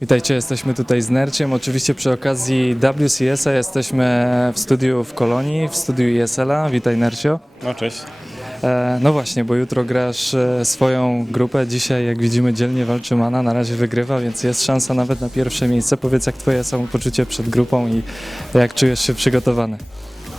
Witajcie, jesteśmy tutaj z Nerciem. Oczywiście przy okazji WCS-a jesteśmy w studiu w Kolonii, w studiu ESL-a. Witaj Nercio. No cześć. E, no właśnie, bo jutro grasz e, swoją grupę. Dzisiaj, jak widzimy, dzielnie walczy Mana, na razie wygrywa, więc jest szansa nawet na pierwsze miejsce. Powiedz, jak twoje samopoczucie przed grupą i jak czujesz się przygotowany?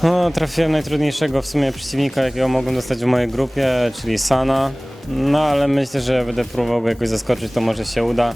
No, trafiłem najtrudniejszego w sumie przeciwnika, jakiego mogłem dostać w mojej grupie, czyli Sana. No ale myślę, że będę próbował go jakoś zaskoczyć, to może się uda.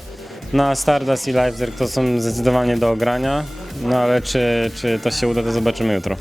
Na Stardust i Leipzig to są zdecydowanie do ogrania, no ale czy, czy to się uda, to zobaczymy jutro.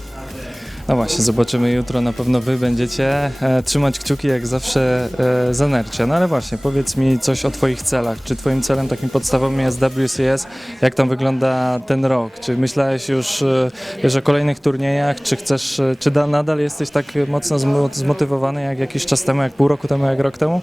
No właśnie, zobaczymy jutro. Na pewno wy będziecie e, trzymać kciuki jak zawsze e, za Nercia. No ale właśnie, powiedz mi coś o twoich celach. Czy twoim celem takim podstawowym jest WCS? Jak tam wygląda ten rok? Czy myślałeś już e, wiesz, o kolejnych turniejach? Czy chcesz, e, czy da, nadal jesteś tak mocno zmo- zmotywowany jak jakiś czas temu, jak pół roku temu, jak rok temu?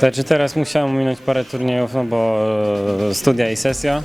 Znaczy teraz musiałem minąć parę turniejów, no bo e, studia i sesja,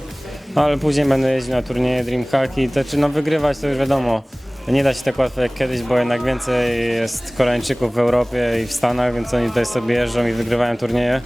ale później będę jeździł na turnieje Dreamhack i to, czy no wygrywać to już wiadomo, nie da się tak łatwo jak kiedyś, bo jednak więcej jest Koreańczyków w Europie i w Stanach, więc oni tutaj sobie jeżdżą i wygrywają turnieje.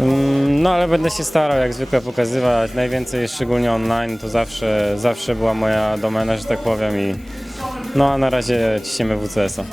Mm, No ale będę się starał jak zwykle pokazywać, najwięcej szczególnie online, to zawsze, zawsze była moja domena, że tak powiem i no a na razie ciśniemy WCS-a.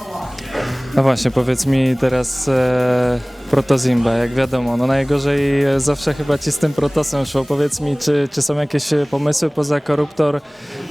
No właśnie, powiedz mi teraz e, Protozimba, jak wiadomo, no najgorzej e, zawsze chyba ci z tym Protosem szło. Powiedz mi, czy, czy są jakieś e, pomysły poza Koruptor,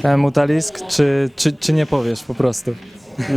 e, Mutalisk, czy, czy, czy nie powiesz po prostu?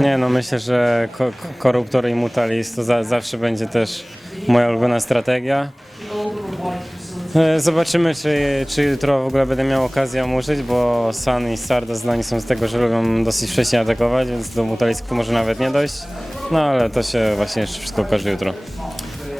Nie no, myślę, że ko- ko- koruptor i mutalist to za- zawsze będzie też moja ulubiona strategia. Zobaczymy, czy, czy jutro w ogóle będę miał okazję użyć, bo Sun i Stardust znani są z tego, że lubią dosyć wcześnie atakować, więc do mutalisku może nawet nie dojść. No ale to się właśnie wszystko okaże jutro.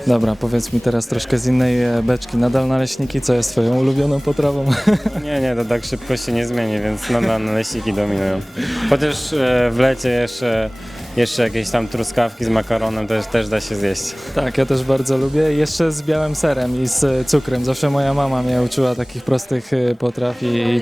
Dobra, powiedz mi teraz troszkę z innej e, beczki. Nadal naleśniki, co jest twoją ulubioną potrawą? Nie, nie, to tak szybko się nie zmieni, więc nadal naleśniki dominują. Chociaż e, w lecie jeszcze, jeszcze jakieś tam truskawki z makaronem też, też da się zjeść. tak, ja też bardzo lubię. Jeszcze z białym serem i z cukrem. Zawsze moja mama mnie uczyła takich prostych e, potraw i,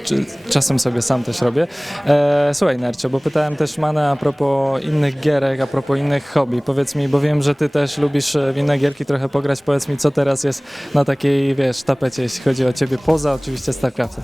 czasem sobie sam też robię. E, słuchaj, Nercio, bo pytałem też Manę a propos innych gierek, a propos innych hobby. Powiedz mi, bo wiem, że ty też lubisz e, w inne gierki trochę pograć. Powiedz mi, co teraz jest na takiej, wiesz, tapecie, jeśli chodzi o ciebie, poza oczywiście StarCraftem.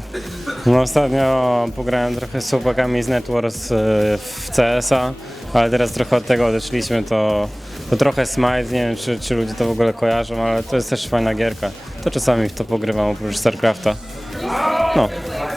No ostatnio pograłem trochę z chłopakami z Networks e, w CS-a, ale teraz trochę od tego odeszliśmy, to, to trochę Smite, nie wiem czy, czy ludzie to w ogóle kojarzą, ale to jest też fajna gierka. To czasami w to pogrywam oprócz StarCrafta. No,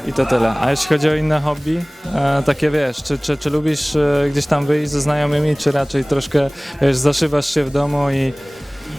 I to tyle. A jeśli chodzi o inne hobby, e, takie wiesz, czy, czy, czy lubisz e, gdzieś tam wyjść ze znajomymi, czy raczej troszkę wiesz, zaszywasz się w domu i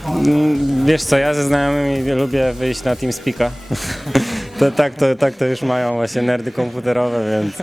Mm, wiesz co, ja ze znajomymi lubię wyjść na TeamSpeaka. To, tak, to, tak to już mają właśnie nerdy komputerowe, więc,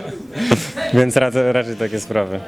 więc raczej, raczej takie sprawy.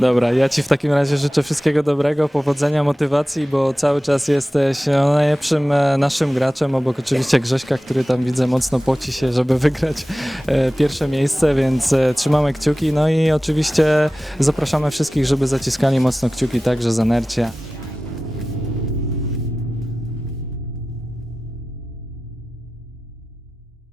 Dobra, ja Ci w takim razie życzę wszystkiego dobrego, powodzenia, motywacji, bo cały czas jesteś no, najlepszym e, naszym graczem, obok oczywiście Grześka, który tam widzę mocno poci się, żeby wygrać e, pierwsze miejsce, więc e, trzymamy kciuki, no i oczywiście zapraszamy wszystkich, żeby zaciskali mocno kciuki także za Nercia.